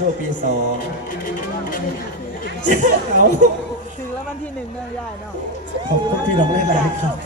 โชว์ปีสองเอาถึงแล้ววันที่หนึ่งเนาะยายเนาะขอบคุณพี่น้องหลายๆครับ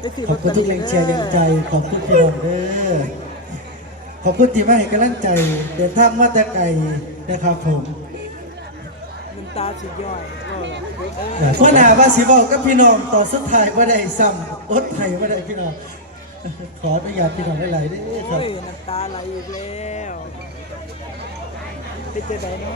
ได้ถือขอบคุณทุกแรงเชียร์แรงใจ ขอบคุณพี่น้องเด้อขอบคุณที่มาให้กำลังใจเดินทางมาแต่ไกลนะครับผมน้ำตาสิย่อยเออเพราะหนาว่าสิบอกกับพี่น้องต่อสุดท้ายว่าได้ซ้ำอดไทยว่าได้พี่น้องขออนุญาตพี่น้องหลายๆเด้อครัโอ้บยน้ำตาไหลอีกแล้ว เป็นจะไดเนาะ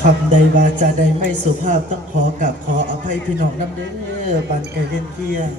คำใดวาจาใดไม่สุภาพต้องขอกับขออภัยพี่น้องน้ำเด้อบันไก่เล่นเที่ยง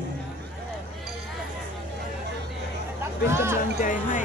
เป็นกำลังใจให้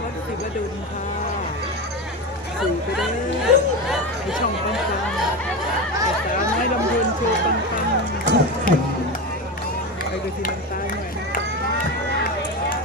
วัดสิวดุลค่ะสื่อไปเด้อในช่องปังปังไอ้สาวน้อยลำพูนโชว์ปังปังไปกับที่น้ำตาหน่อยนะ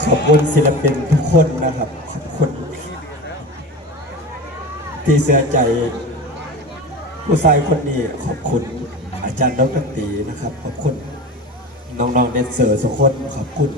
ขอบคุณศิลปินทุกคนนะครับขอบคุณ ที่เสียใจผู้ชายคนนี้ขอบคุณอาจารย์ดรตีนะครับ ขอบคุณน้องๆเดนเซอร์ทุกคนขอบคุณ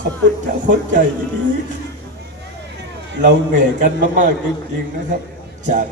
ขอบคุณจากคนใจดีเราเหนื่อยกันมากๆจริงๆนะครับ จาก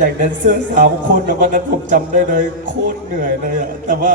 จากแดนเซอร์สามคนนะวันนั้นผมจำได้เลยโคตรเหนื่อยเลยอะแต่ว่า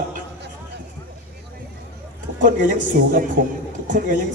ทุกคนก็ยังสูงกับผม ทุกคนก็ยัง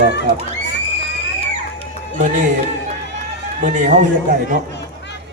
ตลอดครับเมื่อนี้เมื่อนี้เขาเรียกไก่เนาะ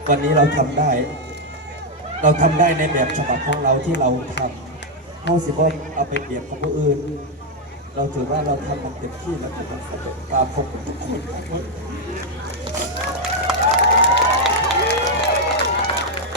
วันนี้เราทำได้ เราทำได้ในแบบฉบับของเราที่เราทำเขาสิว่เอาไปเปรียบกับผู้อื่น เราถือว่าเราทำมันเต็มที่แล้วก็มันสำเร็จตามผมทุกคนครับ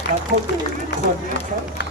รักพวกทุกคนนะครับ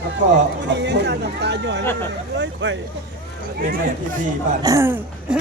แล้วก็ขอบคุณน้ำตาหน่อยเลยเฮ้ยไข่เป็นแม่พี่พี่ๆบ้าน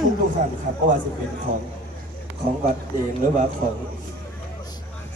ทุกทุกท่านครับก็ว่าจะเป็นของของวัดเองหรือว่าของ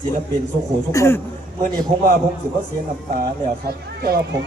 ศิลปินสุขุทุกคนเมื่อนี้ผมว่าผมถือว่าเสียน้ำตาแล้วครับ แต่ว่าผม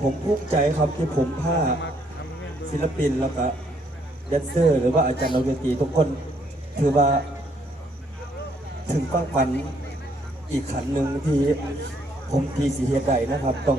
ผมภูมิใจครับที่ผมพาศิลปินแล้วก็แดนเซอร์ หรือว่าอาจารย์ดนตรีทุกคน ถือว่า ถึงฟังฝันอีกขันหนึ่งที่ผมทีสีเฮียไก่นะครับ ต้อง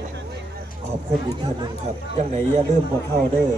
ขอบคุณอีกท่านหนึ่งครับยังไหนอย่าลืมพวกเข้าเด้อ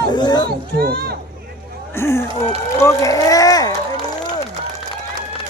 สาวและพงโชคครับโอโอเคไม่ลืม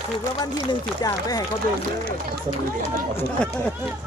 ถูกแล้ววันที่หนึ่งสีจางไปให้เขาเดินเลยสมีเดียครับขอบคุณครับ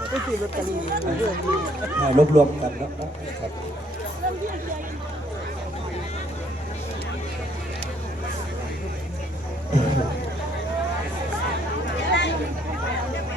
ไปซื้อลอตเตอรี่เรื่องดีมารวบรวมกันนะครับ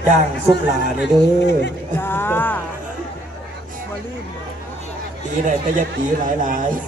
จ้างซุปลาเนี่ยเด้อจ้ามาลืมตีไหนแต่อยักตีหลายหลายๆ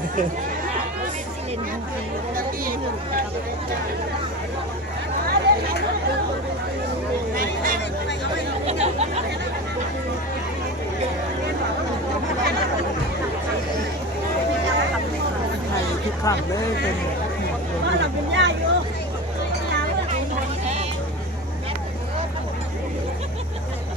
ไทยทุกครั้งเลยเป็น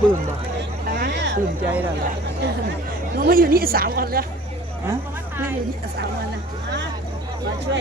ปลื้มบ่ปลื้มใจแล้วล่ะหนูมาอยู่นี่สามวันแล้วฮะมาอยู่นี่สามวันนะมาช่วย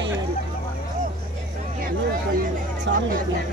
ลูกคนซ้อมเด็กเนี่ย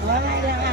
โอ้ยไม่ได้ว่า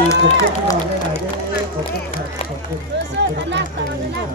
ผมก็พี่น้องได้หลยได้ขอบคุณครับขอบคุณขอบคุณมากเลยครับ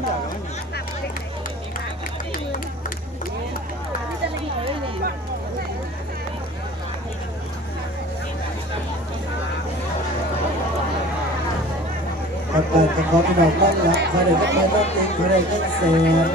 ขอบคุณขอพี่น้องบ้านละขอเด็กบ้านบ้นเองขอเด็กบ้นเสน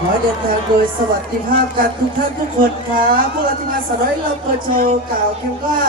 ขอเดินทางโดยสวัสดิภาพกันทุกท่านทุกคนครับพวกเราที่มาสร้อยเราเปิดโชว์กล่าวคิมว่า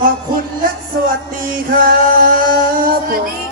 ขอบคุณและสวัสดีครับ สวัสดี